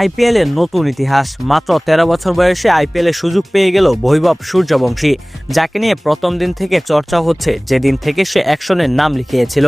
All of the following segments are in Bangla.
আইপিএল এর নতুন ইতিহাস। মাত্র তেরো বছর বয়সে আইপিএল এর সুযোগ পেয়ে গেল বৈভব সূর্যবংশী, যাকে নিয়ে প্রথম দিন থেকে চর্চা হচ্ছে, যেদিন থেকে সে অ্যাকশনের নাম লিখিয়েছিল।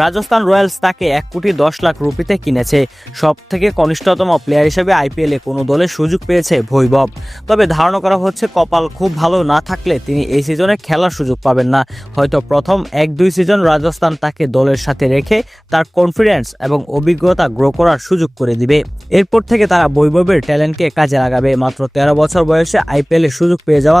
রাজস্থান রয়্যালস তাকে এক কোটি দশ লাখ রুপিতে কিনেছে। সব থেকে কনিষ্ঠতম প্লেয়ার হিসেবে আইপিএলে কোনো দলে সুযোগ পেয়েছে ভৈভব তবে ধারণা করা হচ্ছে কপাল খুব ভালো না থাকলে তিনি এই সিজনে খেলার সুযোগ পাবেন না। হয়তো প্রথম এক দুই সিজন রাজস্থান তাকে দলের সাথে রেখে তার কনফিডেন্স এবং অভিজ্ঞতা গ্রো করার সুযোগ করে দিবে। এরপর থেকে তারা বৈভবের ট্যালেন্টকে কাজে লাগাবে। মাত্র তেরো বছর বয়সে আইপিএলে সুযোগ পেয়ে যাওয়া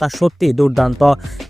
তা সত্যি দুর্দান্ত।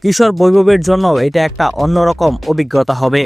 কিশোর বৈভবের জন্য এটা একটা অন্যরকম অভিজ্ঞতা হবে।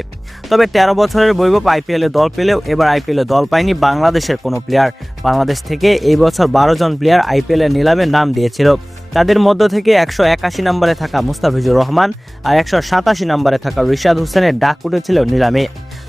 তবে তেরো বছরের বৈভব আইপিএলে দল পেলেও এবার আইপিএলে দল পায়নি বাংলাদেশের কোনো প্লেয়ার বাংলাদেশ থেকে এই বছর বারো জন প্লেয়ার আইপিএলের নিলামে নাম দিয়েছিল। তাদের মধ্য থেকে একশো একাশি নম্বরে থাকা মুস্তাফিজুর রহমান আর একশো সাতাশি নম্বরে থাকা রিশাদ হোসেনের ডাক উঠেছিল নিলামে।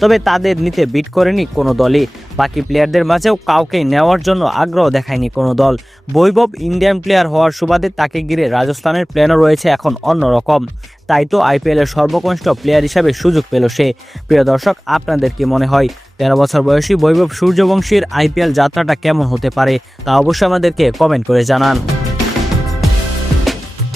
তবে তাদের নিতে বিট করেনি কোনো দলই। বাকি প্লেয়ারদের মাঝেও কাউকে নেওয়ার জন্য আগ্রহ দেখায়নি কোনো দল। বৈভব ইন্ডিয়ান প্লেয়ার হওয়ার সুবাদে তাকে ঘিরে রাজস্থানের প্ল্যানও রয়েছে এখন অন্যরকম তাই তো আইপিএলের সর্বকনিষ্ঠ প্লেয়ার হিসাবে সুযোগ পেল সে। প্রিয় দর্শক, আপনাদের কি মনে হয়? তেরো বছর বয়সী বৈভব সূর্যবংশীর আইপিএল যাত্রাটা কেমন হতে পারে? তা অবশ্যই আমাদেরকে কমেন্ট করে জানান।